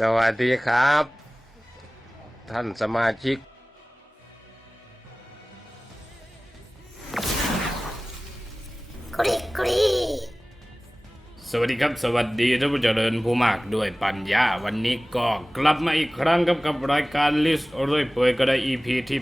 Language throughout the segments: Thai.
สวัสดีครับ ท่านสมาชิก กรีกรีสวัสดีครับ สวัสดีท่านผู้เจริญผู้มากด้วยปัญญา วันนี้ก็กลับมาอีกครั้งครับกับรายการลิสต์เรื่อยเปื่อยก็ได้ EP ที่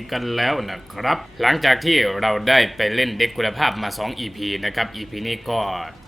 84 กันแล้วนะครับ หลังจากที่เราได้ไปเล่นเด็กคุณภาพมา 2 EP นะครับ EP นี้ก็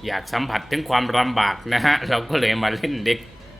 อยากสัมผัสถึงความลำบากนะฮะ เราก็เลยมาเล่นเด็ก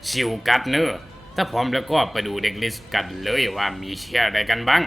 ชิวกัดเนอร์ถ้าพร้อมแล้วก็ไปดูเด็กลิสต์กันเลยว่ามีเชื่ออะไรกันบ้าง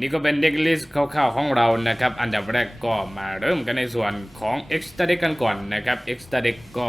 นี่ก็เป็นเด็กลิสต์คร่าวๆของเรานะครับ อันดับแรกก็มาเริ่มกันในส่วนของ Extra Deck กันก่อนนะครับ Extra Deck ก็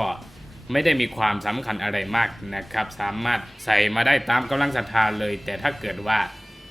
ไม่ได้มีความสำคัญอะไรมากนะครับ สามารถใส่มาได้ตามกำลังศรัทธาเลย แต่ถ้าเกิดว่า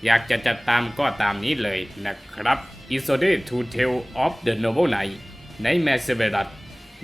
อยากจะจัดตามก็ตามนี้เลยนะครับ i s o d e to Tale of the Noble Knight Nightmare Severat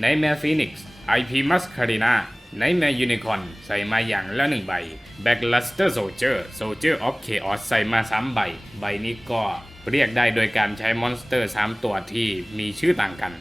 Nightmare Phoenix IP Mascarina Nightmare Unicorn ใส่มาอย่างละหนึ่งใบ Backluster Soldier Soldier of Chaos ใส่มา3ใบ ใบนี้ก็เรียกได้โดยการใช้มอนสเตอร์3ตัวที่มีชื่อต่างกัน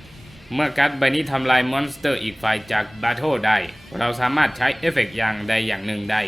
เมื่อการ์ดใบนี้ทำลายมอนสเตอร์อีกฝ่ายจากบ a t เทได้ เราสามารถใช้เอฟเฟกต์อย่างใดอย่างหนึ่งได้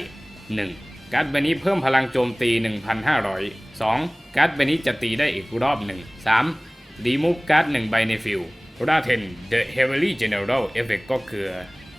1. การ์ดใบนี้เพิ่มพลังโจมตี 1,500 2. การ์ดใบนี้จะตีได้อีกรอบหนึ่ง 3. รีมูฟการ์ดหนึ่งใบในฟิล ราเทน The Heavily General Effect ก็คือ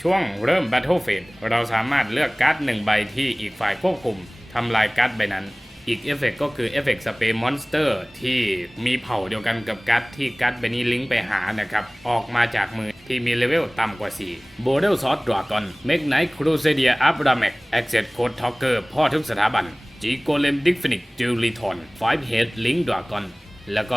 ช่วงเริ่ม Battle Phase เราสามารถเลือกการ์ดหนึ่งใบที่อีกฝ่ายควบคุมทำลายการ์ดใบนั้น อีกเอฟเฟกก็คือเอฟเฟกสเปรย์มอนสเตอร์ที่มีเผ่าเดียวกันกับการ์ดที่การ์ดใบนี้ลิงก์ไปหานะครับ ออกมาจากมือที่มีเลเวลต่ำกว่า 4 b o r d e l Sword Dragon Make Knight Crusader Abramek Access Code Talker พ่อทุกสถาบัน G Golem d i g f i n i c Juliton Five Head Link Dragon แล้วก็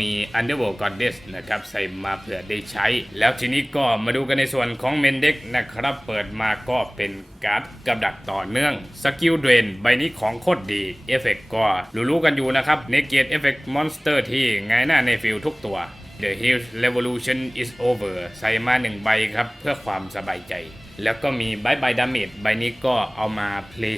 มี Underworld Goddess นะครับใส่มาเผื่อได้ใช้ แล้วทีนี้ก็มาดูกันในส่วนของเมนเด็กนะครับเปิดมาก็เป็นการ์ดกับดักต่อเนื่องสกิลเดรนใบนี้ของโคตรดีเอฟเฟกก็รู้ๆกันอยู่นะครับเนเกตเอฟเฟกมอนสเตอร์ที่ไงหน้าในฟิลทุกตัว The Hill Revolution is over ใส่มาหนึ่งใบครับเพื่อความสบายใจ แล้วก็มีบายบายดาเมจใบนี้ก็เอามา play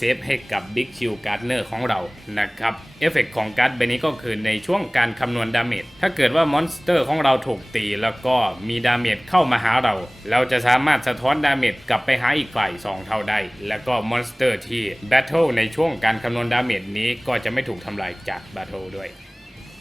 safe ให้กับ Big Shield Gardener ของเรานะครับเอฟเฟกของการ์ดใบนี้ก็คือในช่วงการคำนวณดาเมจถ้าเกิดว่ามอนสเตอร์ของเราถูกตีแล้วก็มีดาเมจเข้ามาหาเรา เราจะสามารถสะท้อนดาเมจกลับไปหาอีกฝ่าย2เท่าได้ แล้วก็มอนสเตอร์ที่แบทเทิลในช่วงการคำนวณดาเมจนี้ก็จะไม่ถูกทำลายจากแบทเทิลด้วย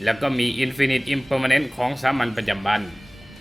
แล้วก็มี Infinite Impermanent ของสามัญประจำบัน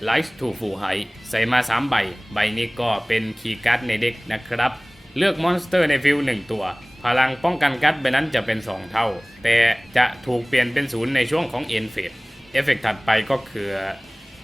Life to Full High ใส่มา 3 ใบ ใบนี้ก็เป็นคีย์การ์ดในเด็กนะครับ เลือกมอนสเตอร์ในฟิล1ตัว พลังป้องกันการ์ดใบนั้นจะเป็น 2 เท่า แต่จะถูกเปลี่ยนเป็นศูนย์ในช่วงของ End Phase เอฟเฟกถัดไปก็คือ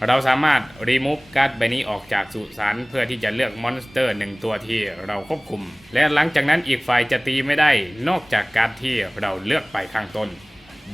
เราสามารถรีมูฟการ์ดใบนี้ออกจากสุสานเพื่อที่จะเลือกมอนสเตอร์หนึ่งตัวที่เราควบคุม และหลังจากนั้นอีกฝ่ายจะตีไม่ได้ นอกจากการ์ดที่เราเลือกไปข้างต้น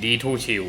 D2 Shield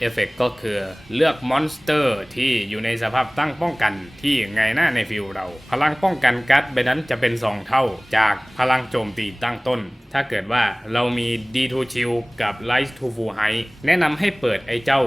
เอฟเฟกก็คือเลือกมอนสเตอร์ที่อยู่ในสภาพตั้งป้องกันที่ไงหน้าในฟิลเรา พลังป้องกันการ์ดใบนั้นจะเป็น 2 เท่า จากพลังโจมตีตั้งต้น ถ้าเกิดว่าเรามี D2 Shield กับ Light to Full High แนะนำให้เปิดไอ้เจ้า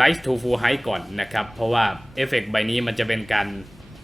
Light to Full High ก่อนนะครับ เพราะว่าเอฟเฟกใบนี้มันจะเป็นการ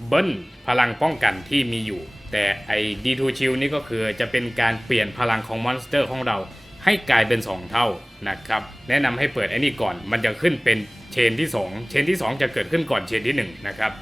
เบิ้ลพลังป้องกันที่มีอยู่ แต่ไอ้ D2 Shield นี่ก็คือจะเป็นการเปลี่ยนพลังของมอนสเตอร์ของเรา ให้กลายเป็น 2 เท่านะครับ แนะนำให้เปิดไอ้นี่ก่อน มันจะขึ้นเป็นเชนที่ 2 เชนที่ 2 จะเกิดขึ้นก่อนเชนที่1นะครับ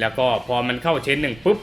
แล้วก็พอมันเข้าเชนหนึ่งปุ๊บ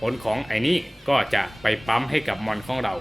ผลของไอ้นี่ก็จะไปปั๊มให้กับมอนของเรา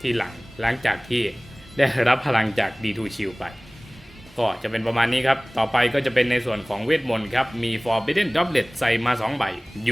ที่หลังหลังจากที่ได้รับพลังจาก D2 Shield ไป ก็จะเป็นประมาณนี้ครับ ต่อไปก็จะเป็นในส่วนของเวทมนต์ครับ มี Forbidden Doublet ใส่มา 2 ใบ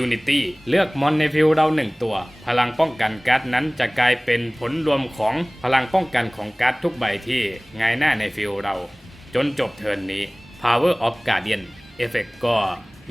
Unity เลือกมอนในฟิลเรา 1 ตัว พลังป้องกันการ์ดนั้นจะกลายเป็นผลรวมของพลังป้องกันของการ์ดทุกใบที่ง่ายหน้าในฟิลเรา จนจบเทิร์นนี้ Power of Guardian เอฟเฟกก็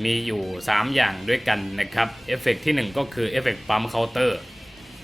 มีอยู่ 3 อย่างด้วยกันนะครับ เอฟเฟกที่ 1 ก็คือเอฟเฟกปั๊มเคาน์เตอร์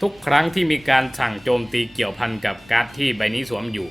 ทุกครั้งที่มีการสั่งโจมตีเกี่ยวพันกับการ์ดที่ใบนี้สวมอยู่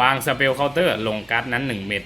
วางสเปลเคาน์เตอร์ลงการ์ดนั้น 1 เม็ด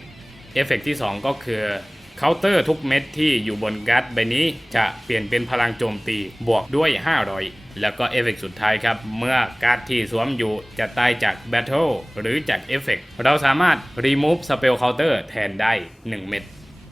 เอฟเฟกที่ 2 ก็คือเคาน์เตอร์ทุกเม็ดที่อยู่บนการ์ดใบนี้จะเปลี่ยนเป็นพลังโจมตีบวกด้วย 500 แล้วก็เอฟเฟกสุดท้ายครับ เมื่อการ์ดที่สวมอยู่จะตายจากแบทเทิลหรือจากเอฟเฟกเราสามารถรีมูฟสเปลเคาน์เตอร์แทนได้ 1 เม็ด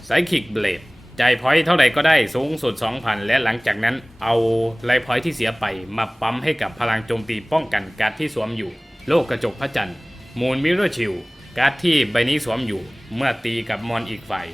ไซคิกเบลดจ่ายพอยต์เท่าไหร่ก็ได้สูงสุด 2,000 และหลังจากนั้นเอาไลพอยต์ที่เสียไปมาปั๊มให้กับพลังโจมตีป้องกันการ์ดที่สวมอยู่ โลกกระจกพระจันทร์ มูนมิเรอร์ชิลการ์ดที่ใบนี้สวมอยู่เมื่อตีกับมอนอีกฝ่าย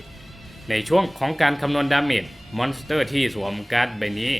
ในช่วงของการคำนวณดาเมจมอนสเตอร์ที่สวมการ์ดใบนี้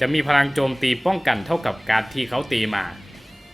จะมีพลังโจมตีป้องกันเท่ากับการ์ดที่เขาตีมา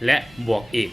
และบวกอีก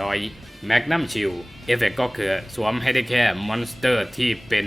100 Magnum Shield เอฟเฟกก็คือสวมให้ได้แค่มอนสเตอร์ที่เป็น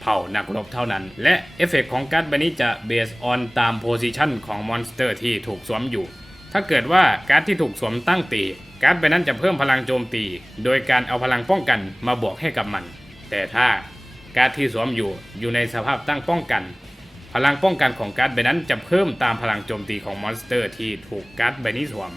เผ่านักรบเท่านั้น และเอฟเฟกของการ์ดใบนี้จะเบสออนตามโพซิชันของมอนสเตอร์ที่ถูกสวมอยู่ ถ้าเกิดว่าการ์ดที่ถูกสวมตั้งตี การ์ดใบนั้นจะเพิ่มพลังโจมตี โดยการเอาพลังป้องกันมาบวกให้กับมัน แต่ถ้าการ์ดที่สวมอยู่อยู่ในสภาพตั้งป้องกัน พลังป้องกันของการ์ดใบนั้นจะเพิ่มตามพลังโจมตีของมอนสเตอร์ที่ถูกการ์ดใบนี้สวม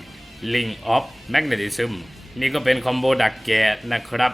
Link of Magnetism นี่ก็เป็นคอมโบดักแกะนะครับ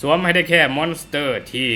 สวมให้ได้แค่มอนสเตอร์ที่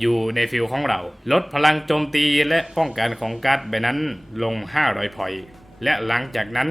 อยู่ในฟิลของเรา ลดพลังโจมตีและป้องกันของการ์ดใบนั้นลง 500 พอยต์และหลังจากนั้น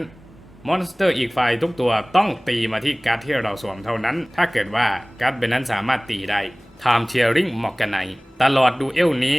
มอนสเตอร์อีกฝ่ายทุกตัวต้องตีมาที่การ์ดที่เราสวมเท่านั้น ถ้าเกิดว่าการ์ดใบนนั้นสามารถตีได้ Time Tearing m o r g a n i ตลอดดูเอลนี้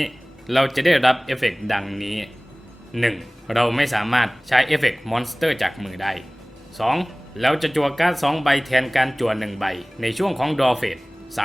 เราจะได้รับเอฟเฟกต์ดังนี้ 1. เราไม่สามารถใช้เอฟเฟกต์มอนสเตอร์จากมือได้ 2. เราจะจั่วการ์ด2ใบแทนการจั่ว1ใบ ในช่วงของดอเฟส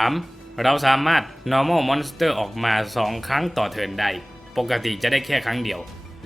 3. เราสามารถ normal monster ออกมา 2 ครั้งต่อเทิร์นได้ ปกติจะได้แค่ครั้งเดียว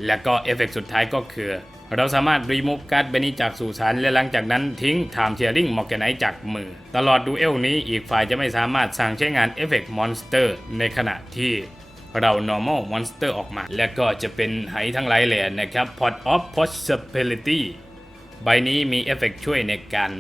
และก็เอฟเฟกต์สุดท้ายก็คือ เราสามารถรีมูฟการ์ดใบนี้จากสุสานและหลังจากนั้นทิ้ง Time Tearing m o r g a n i จากมือ ตลอดดูเอลนี้อีกฝ่ายจะไม่สามารถสั่งใช้งานเอฟเฟกต์มอนสเตอร์ในขณะที่เรา normal monster ออกมา และก็จะเป็นไหทั้งหลายแหล่นะครับ pot of possibility ใบนี้มีเอฟเฟกต์ช่วยในการ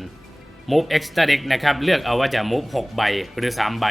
move extra deck นะครับ เลือกเอาว่าจะ move 6 ใบหรือ 3 ใบ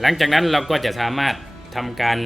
หลังจากนั้นเราก็จะสามารถทำการ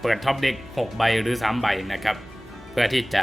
เปิดท็อปเด็ก6ใบหรือ 3 ใบนะครับ เพื่อที่จะ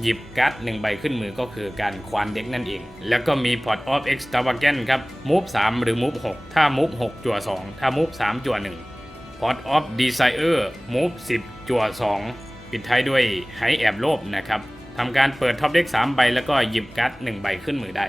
หยิบการ์ด1ใบขึ้นมือก็คือการควานเด็กนั่นเอง แล้วก็มี pot of extravagant ครับ move 3หรือ move 6ถ้า move 6จั่ว2ถ้า move 3จั่ว1 pot of desire move 10จั่ว2ปิดท้ายด้วยไฮแอบโลภนะครับทำการเปิดท็อปเด็ก3ใบแล้วก็หยิบการ์ด1ใบขึ้นมือได้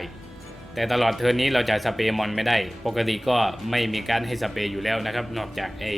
แต่ตลอดเทอร์นนี้เราจะสเปรย์มอนไม่ได้ ปกติก็ไม่มีการให้สเปรย์อยู่แล้วนะครับ นอกจากไอ้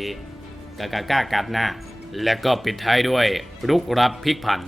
กากาก้าการ์ดหน้า และก็ปิดท้ายด้วยรุกรับพลิกผัน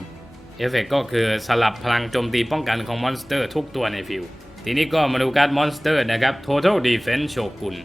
เอฟเฟกก็คือสลับพลังโจมตีป้องกันของมอนสเตอร์ทุกตัวในฟิลทีนี้ก็มาดูการ์ดมอนสเตอร์นะครับ Total Defense โชกุน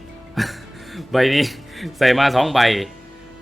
ใบนี้ใส่มา 2 ใบ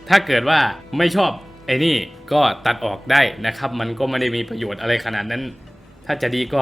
ถ้าเกิดว่าไม่ชอบไอ้นี่ก็ตัดออกได้นะครับ มันก็ไม่ได้มีประโยชน์อะไรขนาดนั้น ถ้าจะดีก็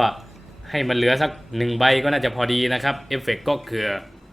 ให้มันเหลือสักหนึ่งใบก็น่าจะพอดีนะครับเอฟเฟกก็คือ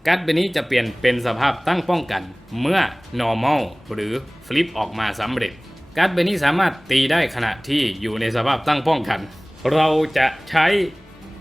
การ์ดใบนี้จะเปลี่ยนเป็นสภาพตั้งป้องกันเมื่อ normal หรือ flip ออกมาสำเร็จ การ์ดใบนี้สามารถตีได้ขณะที่อยู่ในสภาพตั้งป้องกัน เราจะใช้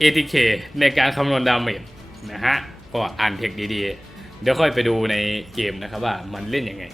ATK ในการคำนวณดาเมจนะฮะ ก็อ่านเทคดีๆ เดี๋ยวค่อยไปดูในเกมนะครับว่ามันเล่นยังไง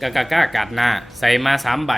กากาก้ากัดหน้าใส่มา 3 ใบ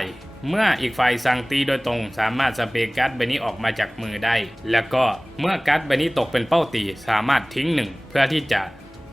เมื่ออีกฝ่ายสั่งตีโดยตรง สามารถสเปรย์การ์ดใบนี้ออกมาจากมือได้ แล้วก็เมื่อการ์ดใบนี้ตกเป็นเป้าตีสามารถทิ้งหนึ่งเพื่อที่จะ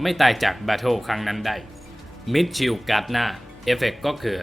ไม่ตายจากแบทเทิลครั้งนั้นได้มิดชิลการ์ดหน้าเอฟเฟกก็คือ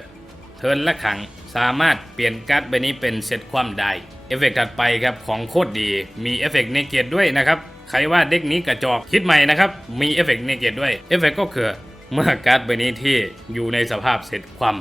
เทิร์นละครั้ง สามารถเปลี่ยนการ์ดใบนี้เป็นเซตความได้เอฟเฟกถัดไปครับของโคตรดีมีเอฟเฟกเนเกตด้วยนะครับใครว่าเด็กนี้กระจอกคิดใหม่นะครับมีเอฟเฟกเนเกตด้วยเอฟเฟกก็คือเมื่อการ์ดใบนี้ที่อยู่ในสภาพเสร็จความ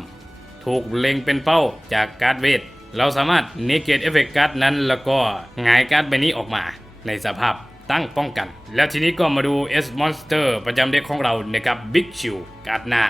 ถูกเล็งเป็นเป้าจากการ์ดเวทเราสามารถเนเกตเอฟเฟกการ์ดนั้นแล้วก็หงายการ์ดใบนี้ออกมาในสภาพตั้งป้องกัน แล้วทีนี้ก็มาดู S Monster ประจำเด็กของเรานะครับ Big Shield การ์ดหน้า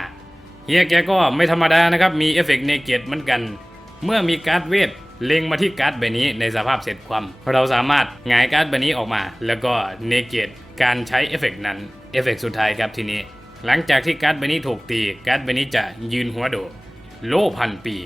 เฮียแกก็ไม่ธรรมดานะครับ มีเอฟเฟกต์เนเกตเหมือนกัน เมื่อมีการ์ดเวทเล็งมาที่การ์ดใบนี้ในสภาพเสร็จความ เราสามารถหงายการ์ดใบนี้ออกมา แล้วก็เนเกตการใช้เอฟเฟกต์นั้นเอฟเฟกต์สุดท้ายครับทีนี้ หลังจากที่การ์ดใบนี้ถูกตีการ์ดใบนี้จะยืนหัวโดดโล่พันปี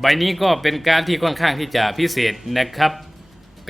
ใบนี้ก็เป็นการดที่ค่อนข้างที่จะพิเศษนะครับ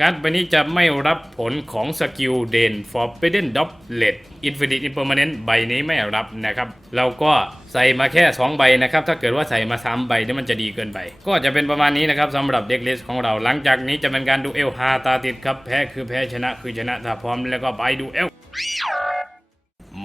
การดใบนี้จะไม่รับผลของสกิลเดน Forbidden d o p l e t Infinite Impermanent ใบนี้ไม่รับนะครับ เราก็ใส่มาแค่ 2 ใบนะครับ ถ้าเกิดว่าใส่มา 3 ใบนี่มันจะดีเกินไป ก็จะเป็นประมาณนี้นะครับสำหรับเด็กเลสของเรา หลังจากนี้จะเป็นการดูเอลฮาตาติดครับ แพ้คือแพ้ชนะคือชนะถ้าพร้อมแล้วก็ไปดูเอล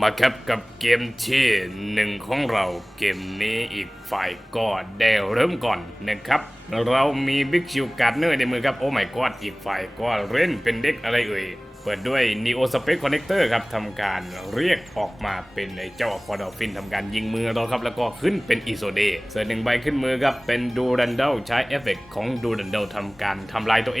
มาครับกับเกมที่หนึ่งของเราเกมนี้อีกฝ่ายก็ได้เริ่มก่อนนะครับ เรามีบิ๊กชิวการ์เนอร์ในมือครับ โอ้ไม่กอดอีกฝ่ายก็เล่นเป็นเด็กอะไรเอ่ย เปิดด้วย Neo Space Connector ครับทำการเรียกออกมาเป็นไอ้เจ้าคอร์ดฟินทำการยิงมือเราครับ แล้วก็ขึ้นเป็นอิโซเดเสิร์ชหนึ่งใบขึ้นมือครับ เป็นดูรันเดลใช้เอฟเฟกของดูรันเดลทำการทำลายตัวเ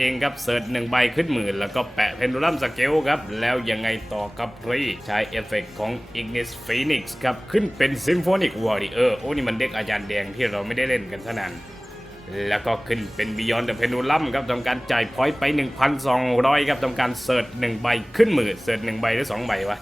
องครับ เสิร์ชหนึ่งใบขึ้นมือ แล้วก็แปะเพนดูลัมสเกลครับ แล้วยังไงต่อครับรีใช้เอฟเฟกของ Ignis Phoenix ครับ ขึ้นเป็น Symphonic Warrior โอ้นี่มันเด็กอาจารย์แดงที่เราไม่ได้เล่นกันเท่านั้น แล้วก็ขึ้นเป็น Beyond the Pendulum ครับทำการจ่ายพอยต์ไป 1,200 ครับทำการเสิร์ช1ใบขึ้นมือเสิร์ช1ใบหรือ2ใบวะ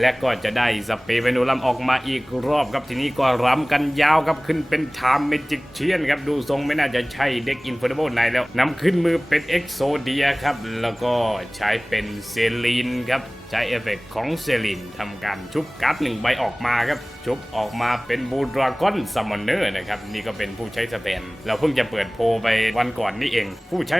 และก็จะได้สเปรย์เวนูลัมออกมาอีกรอบครับทีนี้ก็รำกันยาวครับขึ้นเป็นไทม์เมจิกเชียนครับดูทรงไม่น่าจะใช่เด็กอินฟอร์เบิลไนแล้วนำขึ้นมือเป็นเอ็กโซเดียครับแล้วก็ใช้เป็นเซลีนครับใช้เอฟเฟกต์ของเซลีนทำการชุบการ์ดหนึ่งใบออกมาครับ ชุบออกมาเป็นบูดราก้อนซัมมอนเนอร์นะครับ นี่ก็เป็นผู้ใช้สแตน เราเพิ่งจะเปิดโพไปวันก่อนนี่เอง ผู้ใช้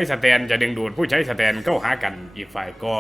สแตนจะดึงดูดผู้ใช้สแตนเข้าหากัน อีกฝ่ายก็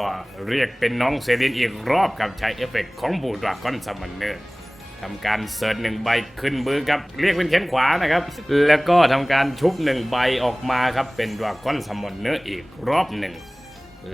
เรียกเป็นน้องเซลินอีกรอบกับใช้เอฟเฟกต์ของบูดราก้อนซัมมอนเนอร์ทำการเสิร์ชหนึ่งใบขึ้นมือครับ เรียกเป็นแขนขวานะครับ แล้วก็ทำการชุบหนึ่งใบออกมาครับเป็นดราก้อนซัมมอนเนอร์อีกรอบหนึ่ง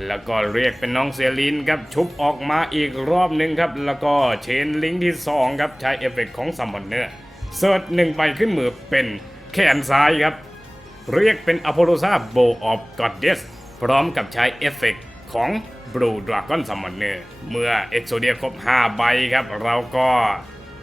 แล้วก็เรียกเป็นน้องเซลินครับชุบออกมาอีกรอบหนึ่งครับแล้วก็เชนลิงที่ 2 ครับใช้เอฟเฟกต์ของซัมมอนเนอร์เสิร์ชหนึ่งใบขึ้นมือเป็นแขนซ้ายครับ เรียกเป็นอ p o l โ o ซาโบออฟกอดเดสพร้อมกับใช้เอฟเฟกต์ของ Blue Dragon Summoner เมื่อเอ็กโซเดียครบ 5 ใบครับ เราก็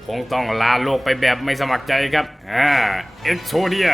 คงต้องลาโลกไปแบบไม่สมัครใจครับอ่าเอ็กโซเดีย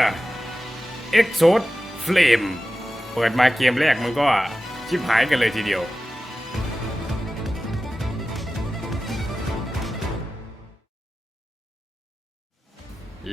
เอ็กโซดเฟลมเปิดมาเกมแรกมันก็ ชิบหายกันเลยทีเดียว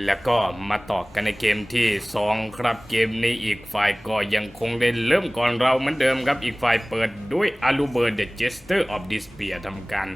แล้วก็มาต่อกันในเกมที่ 2 ครับเกมนี้อีกฝ่ายก็ยังคงได้เริ่มก่อนเราเหมือนเดิมครับอีกฝ่ายเปิดด้วยอาลูเบอร์เดอะจสเตอร์ออฟดิสเปียทำการ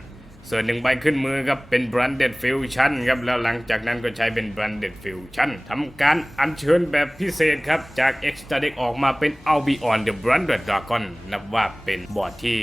สิร์ฟหนึ่งใบขึ้นมือครับเป็น Branded Fusion ครับแล้วหลังจากนั้นก็ใช้เป็น Branded Fusion ทำการอัญเชิญแบบพิเศษครับ จาก Extra Deck ออกมาเป็น Albion the Branded Dragon นับว่าเป็นบอร์ดที่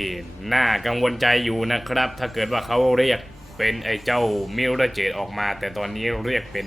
น่ากังวลใจอยู่นะครับ ถ้าเกิดว่าเขาเรียกเป็นไอ้เจ้ามิลเจดออกมา แต่ตอนนี้เรียกเป็น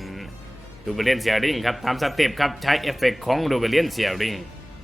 ดูเบเลียนเซียริงครับตามสเต็ปครับใช้เอฟเฟกต์ของดูเบเลียนเซียริง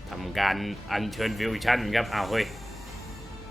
ทำการอัญเชิญฟิวชั่นครับเอาเฮ้ย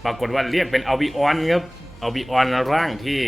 ปรากฏว่าเรียกเป็นอัลบิออนครับ เอาบิออนร่างที่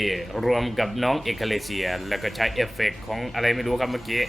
รวมกับน้องเอกเลเซีย แล้วก็ใช้เอฟเฟกต์ของอะไรไม่รู้ครับเมื่อกี้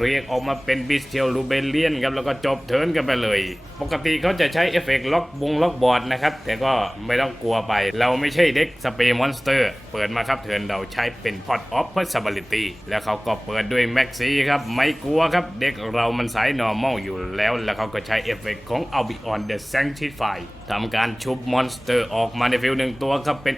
เรียกออกมาเป็นบิสเทลลูเบเลียนครับแล้วก็จบเทิร์นกันไปเลย ปกติเขาจะใช้เอฟเฟกต์ล็อกวงล็อกบอร์ดนะครับ แต่ก็ไม่ต้องกลัวไป เราไม่ใช่เด็กสเปรย์มอนสเตอร์เปิดมาครับเทิร์นเราใช้เป็นพอ t ออฟเพ s ร์ b บ l ิตี้แล้วเขาก็เปิดด้วยแม็กซี่ครับ ไม่กลัวครับ เด็กเรามันสาย normal อยู่แล้ว แล้วเขาก็ใช้เอฟเฟกต์ของ Albion the Sanctify ทำการชุบมอนสเตอร์ออกมาในฟิลหนึ่งตัวครับเป็น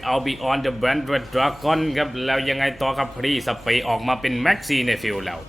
Albion the Branded Dragon ครับแล้วยังไงต่อครับพรีสเปรย์ออกมาเป็นแม็กซี่ในฟิลแล้ว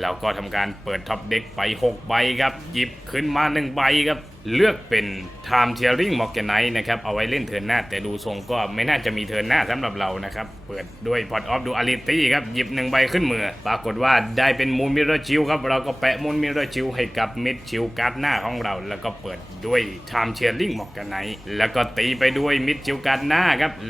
แล้วก็ทำการเปิดท็อปเด็กไป 6 ใบครับ หยิบขึ้นมา 1 ใบครับเลือกเป็น Time Tearing m o r g a n i t e นะครับ เอาไว้เล่นเทิร์นหน้า แต่ดูทรงก็ไม่น่าจะมีเทิร์นหน้าสำหรับเรานะครับ เปิดด้วย Pot of Duality ครับ หยิบ1ใบขึ้นมือ ปรากฏว่าได้เป็น Moon Mirror Shield ครับ เราก็แปะ Moon Mirror Shield ให้กับ Mid Shield การ์ดหน้าของเรา แล้วก็เปิดด้วย Time Tearing m o r g a n i t e แล้วก็ตีไปด้วย Mid Shield การ์ดหน้าครับ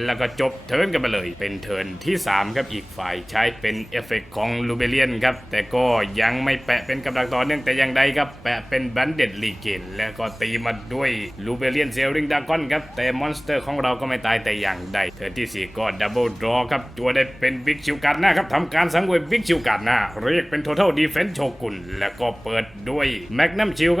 แล้วก็จบเทิร์นกันไปเลย เป็นเทิร์นที่ 3 ครับอีกฝ่ายใช้เป็นเอฟเฟกต์ของลูเบเลียนครับแต่ก็ยังไม่แปะเป็นกำลังต่อเนื่องแต่อย่างใดครับแปะเป็นบันเด็ดลีเกนแล้วก็ตีมาด้วยลูเบเลียนเซลลิงดากอนครับ แต่มอนสเตอร์ของเราก็ไม่ตายแต่อย่างใดเทิร์ที่ 4 ก็ดับเบิลดรอครับตัวได้เป็นบิ๊กชิวการ์ดหน้าครับทำการสังเวยบิ๊กชิวการ์ดหน้า เรียกเป็น Total Defense โชกุนแล้วก็เปิดด้วยแมกนัมชิวค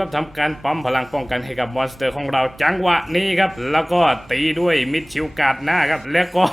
รับทำการปั๊มพลังป้องกันให้กับมอนสเตอร์ของเราจังหวะนี้ครับแล้วก็ตีด้วยมิดชิวการ์ดหน้าครับแล้วก็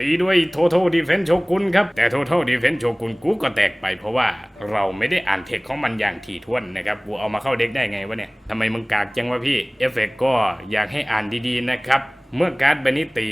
ตีด้วย Total Defense โชกุนครับ แต่ Total Defense โชกุนกูก็แตกไปเพราะว่าเราไม่ได้อ่านเทคของมันอย่างถี่ถ้วนนะครับกูเอามาเข้าเด็กได้ไงวะเนี่ยทำไมมึงกากจังวะพี่เอฟเฟกก็อยากให้อ่านดีๆนะครับ เมื่อการ์ดใบนี้ตี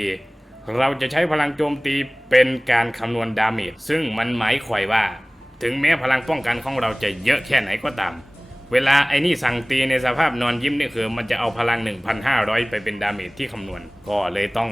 เราจะใช้พลังโจมตีเป็นการคำนวณดาเมจซึ่งมันหมายควายว่า ถึงแม้พลังป้องกันของเราจะเยอะแค่ไหนก็ตาม เวลาไอ้นี่สั่งตีในสภาพนอนยิ้มนี่คือ มันจะเอาพลัง 1,500 ไปเป็นดาเมจที่คำนวณ ก็เลยต้อง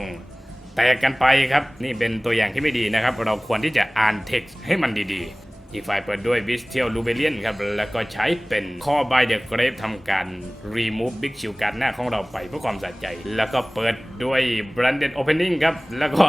แตกกันไปครับ นี่เป็นตัวอย่างที่ไม่ดีนะครับ เราควรที่จะอ่านเท็กซ์ให้มันดีๆ อีกฝ่ายเปิดด้วย v i s t i a l l u b e l i a n ครับ แล้วก็ใช้เป็นข้อบายเดอะเกรฟทำการ remove big shield การดหน้าของเราไปเพื่อความสะใจ แล้วก็เปิดด้วย branded opening ครับ แล้วก็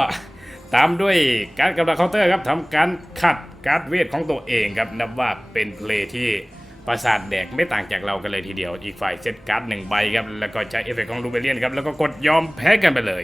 ตามด้วยการดกำลังเคาน์เตอร์ครับทำการขัดการ์ดเวทของตัวเองครับนับว่าเป็นเพลย์ที่ประสาทแดกไม่ต่างจากเรากันเลยทีเดียว อีกฝ่ายเซตการ์ดหนึ่งใบครับ แล้วก็ใช้เอฟเฟกต์ของลูเบเลียนครับ แล้วก็กดยอมแพ้กันไปเลย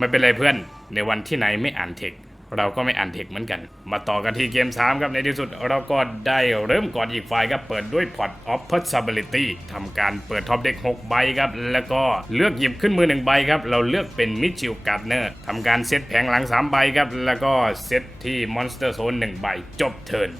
ไม่เป็นไรเพื่อน ในวันที่ไหนไม่อ่านเทค เราก็ไม่อ่านเทคเหมือนกัน มาต่อกันที่เกม 3 ครับในที่สุด เราก็ได้เริ่มก่อนอีกฝ่ายครับเปิดด้วย Pot of Possibility ทำการเปิดท็อปเด็ก6ใบครับ แล้วก็เลือกหยิบขึ้นมือ 1 ใบครับ เราเลือกเป็นมิชิลการ์เนอร์ทำการเซตแผงหลัง 3 ใบครับ แล้วก็เซตที่ Monster Zone 1ใบจบเทิร์น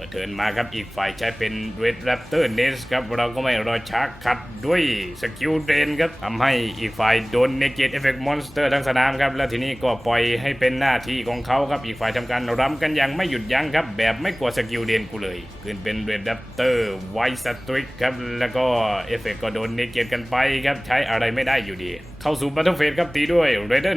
ปิดเทิร์นมาครับอีกฝ่ายใช้เป็น Red Raptor Nest ครับเราก็ไม่รอช้าคัดด้วยสกิลเดนครับทำให้อีกฝ่ายโดนเนเกตเอฟเฟกต์มอนสเตอร์ทั้งสนามครับแล้วทีนี้ก็ปล่อยให้เป็นหน้าที่ของเขาครับอีกฝ่ายทำการรำกันอย่างไม่หยุดยั้งครับแบบไม่กลัวสกิลเดนกูเลยขึ้นเป็น Red Raptor White Streak ครับแล้วก็เอฟเฟกต์ก็โดนเนเกตกันไปครับใช้อะไรไม่ได้อยู่ดี เข้าสู่ Battle Phase ครับตีด้วย Raider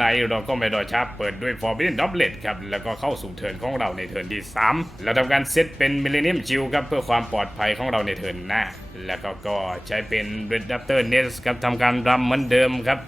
Knight เราก็ไม่รอช้าเปิดด้วย Forbidden Doublet ครับแล้วก็เข้าสู่เทิร์นของเราในเทิร์นที่3แล้วทำการเซตเป็น Millennium Shield ครับเพื่อความปลอดภัยของเราในเทิร์นหน้า แล้วก็ก็ใช้เป็น Red Raptor Nest ครับทำการรำเหมือนเดิมครับ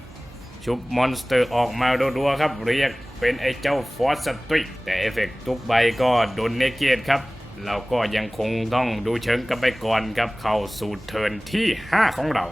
ชุบมอนสเตอร์ออกมารัวๆครับเรียกเป็นไอ้เจ้าฟอสสตริกแต่เอฟเฟกต์ทุกใบก็โดนเนเกตครับเราก็ยังคงต้องดูเชิงกันไปก่อนครับเข้าสู่เทิร์นที่ 5 ของเรา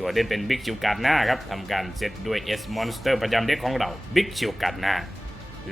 จั่วเด่นเป็นบิ๊กชิวการ์ดหน้าครับทำการเซตด้วย S Monster ประจำเด็กของเราบิ๊กชิวการ์ดหน้า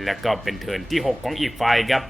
แล้วก็เป็นเทิร์นที่ 6 ของอีกฝ่ายครับ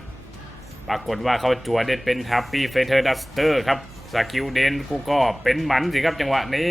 ปรากฏว่าเขาจั่วเด่นเป็น Happy Fighter Duster ครับสกิลเดนกูก็เป็นหมันสิครับจังหวะนี้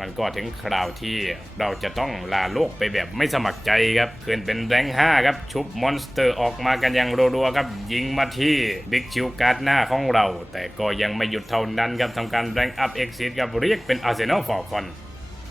มันก็ถึงคราวที่เราจะต้องลาโลกไปแบบไม่สมัครใจครับขึ้นเป็นแรงค์5ครับ ชุบมอนสเตอร์ออกมากันอย่างรัวๆครับ ยิงมาที่บิ๊กชิวการ์ดหน้าของเรา แต่ก็ยังไม่หยุดเท่านั้นครับทำการแรงอัพเอ็กซิสครับเรียกเป็นอาร์เซนอลฟอร์คอน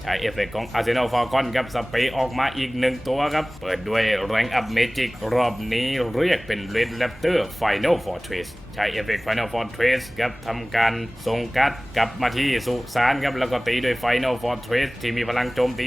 ช้เอฟเฟกต์ของ Arsenal Falcon ครับสเปย์ออกมาอีกหนึ่งตัวครับ เปิดด้วยแรงอัพเมจิกรอบนี้เรียกเป็น Red Raptor Final Fortress ใช้เอฟเฟกต์ Final Fortress ครับทำการส่งการ์ดกลับมาที่สุสานครับแล้วก็ตีด้วย Final Fortress ที่มีพลังโจมตี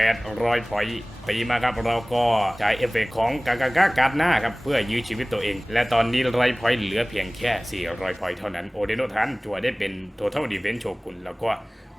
3,800พอยต์ตีมาครับเราก็ใช้เอฟเฟกต์ของกากากาการ์ดหน้าครับเพื่อยื้อชีวิตตัวเอง และตอนนี้ไรพอยต์เหลือเพียงแค่ 400พอยต์เท่านั้นโอเดโนทันจัวได้เป็น Total Defense โชกุนแล้วก็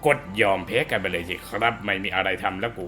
กดยอมแพ้กันไปเลยสิครับ ไม่มีอะไรทำแล้วกู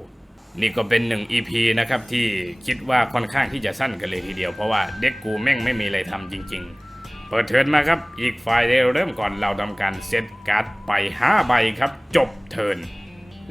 นี่ก็เป็นหนึ่ง EP นะครับที่คิดว่าค่อนข้างที่จะสั้นกันเลยทีเดียวเพราะว่าเด็กกูแม่งไม่มีอะไรทำจริง ๆ เปิดเทิร์นมาครับ อีกฝ่ายได้เริ่มก่อนเราทำการเซตการ์ดไป5ใบครับ จบเทิร์น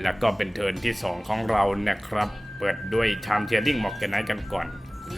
แล้วก็เป็นเทิร์นที่ 2 ของเรานะครับ เปิดด้วย Time Tearing m o r g a n i t e กันก่อน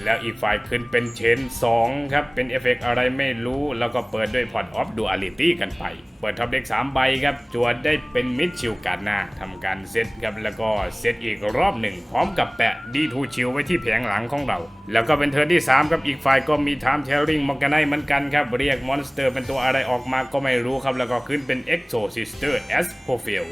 แล้วอีกฝ่ายขึ้นเป็นเชน 2 ครับ เป็นเอฟเฟกต์อะไรไม่รู้ แล้วก็เปิดด้วย Pot of Duality กันไป เปิดท็อปเด็ก3ใบครับ จวดได้เป็นมิดชิลการ์หน้าทำการเซตครับ แล้วก็เซตอีกรอบหนึ่ง พร้อมกับแปะ D2 ชิลไว้ที่แผงหลังของเรา แล้วก็เป็นเทิร์นที่ 3 ครับ อีกฝ่ายก็มี Time Tearing m o r g a n i t e เหมือนกันครับ เรียกมอนสเตอร์เป็นตัวอะไรออกมาก็ไม่รู้ครับ แล้วก็ขึ้นเป็น Exo Sister a s p o f i l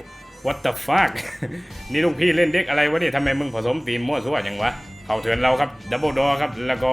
What the fuck นี่ลูกพี่เล่นเด็กอะไรวะเนี่ยทำไมมึงผสมตีมมั่วซั่วอย่างวะ เข้าเทิร์นเราครับดับเบิลดอครับแล้วก็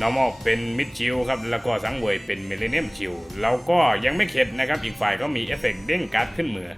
normal เป็นมิดชิลครับแล้วก็สังเวยเป็นเมิเลเนียมชิลเราก็ยังไม่เข็ดนะครับอีกฝ่ายก็มีเอฟเฟกต์เด้งการ์ดขึ้นมือ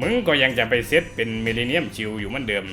มึงก็ยังจะไปเซตเป็นเมิเลเนียมชิลอยู่เหมือนเดิม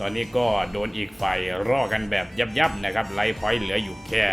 ตอนนี้ก็โดนอีกฝ่ายรอกันแบบยับๆนะครับไลฟ์พอยต์เหลืออยู่แค่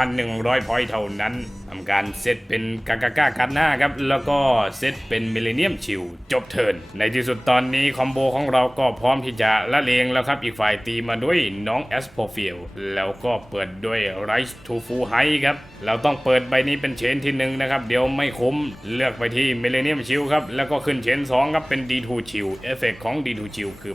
2,100พอยต์เท่านั้นทำการเซตเป็นกากาก้ากันหน้าครับ แล้วก็เซตเป็นมิเลเนียมชิลจบเทินในที่สุดตอนนี้คอมโบของเราก็พร้อมที่จะละเลงแล้วครับ อีกฝ่ายตีมาด้วยน้องแอสโพฟิลแล้วก็เปิดด้วยไรส์ทูฟูไฮครับ เราต้องเปิดใบนี้เป็นเชนที่หนึ่งนะครับ เดี๋ยวไม่คุ้มเลือกไปที่มิเลเนียมชิลครับ แล้วก็ขึ้นเชน2ครับเป็น D2 ชิลเอฟเฟกของ D2 ชิลคือ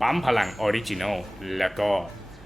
ปั๊มพลังออริจินอลแล้วก็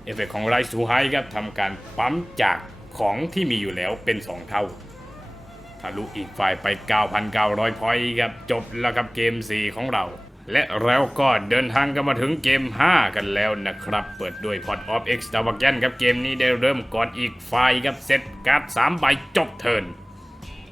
เอฟเฟกของไรส์ทูไฮครับทำการปั๊มจากของที่มีอยู่แล้วเป็น 2 เท่า ทะลุอีกฝ่ายไป 9,900 พอยต์ครับ จบแล้วครับเกม 4 ของเรา และแล้วก็เดินทางกันมาถึงเกม 5 กันแล้วนะครับ เปิดด้วย Pot of X t r a v a g a n ครับเกมนี้ได้เริ่มก่อนอีกฝ่ายครับเซตการ์ด3ใบจบเทิร์น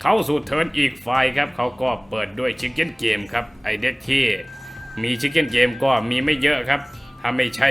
เข้าสู่เทิร์นอีกฝ่ายครับเขาก็เปิดด้วยชิคเก้นเกมครับไอเด็กที่มีชิคเก้นเกมก็มีไม่เยอะครับ ถ้าไม่ใช่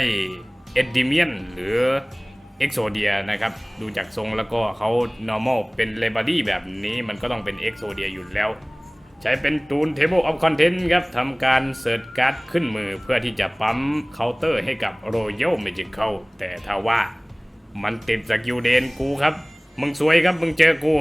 เอ็ดดิเมียนหรือ เอ็กโซเดียนะครับ ดูจากทรงแล้วก็เขา normal เป็นเลบ o ดี้แบบนี้มันก็ต้องเป็นเอ็กโซเดียอยู่แล้ว ใช้เป็นตูน Table of Content ครับทำการเสิร์ชการ์ดขึ้นมือเพื่อที่จะปั๊มเคาน์เตอร์ให้กับ Royal Magical แต่ถ้าว่ามันติดสกิลเดนกูครับ มึงซวยครับมึงเจอกู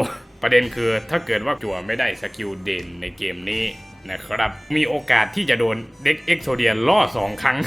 ประเด็นคือถ้าเกิดว่าจั่วไม่ได้สกิลเดนในเกมนี้นะครับ มีโอกาสที่จะโดนเด็กเอ็กโซเดียล่อสองครั้ง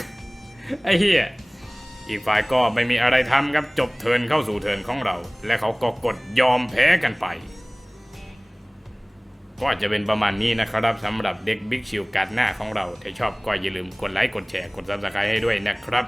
ไอ้เหี้ย อีกฝ่ายก็ไม่มีอะไรทำครับจบเทินเข้าสู่เทินของเรา และเขาก็กดยอมแพ้กันไป ก็อาจจะเป็นประมาณนี้นะครับสำหรับเด็กบิ๊กชิลการ์ดหน้าของเรา ถ้าชอบก็อย่าลืมกดไลค์กดแชร์กดซับสไครต์ให้ด้วยนะครับ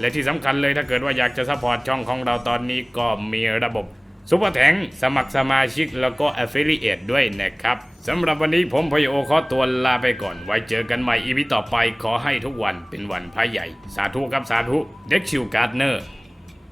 และที่สำคัญเลยถ้าเกิดว่าอยากจะสปอร์ตช่องของเราตอนนี้ก็มีระบบ ซุปเปอร์แทงสมัครสมาชิกแล้วก็ Affiliate ด้วยนะครับสำหรับวันนี้ผมพยโอขอตัวลาไปก่อน ไว้เจอกันใหม่อีพีต่อไปขอให้ทุกวันเป็นวันพระใหญ่ สาธุครับสาธุเด็กชิลการ์ดเนอร์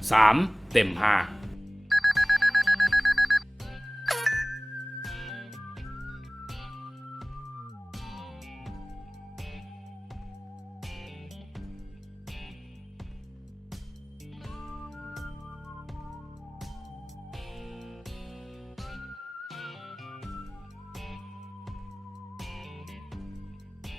3 เต็ม 5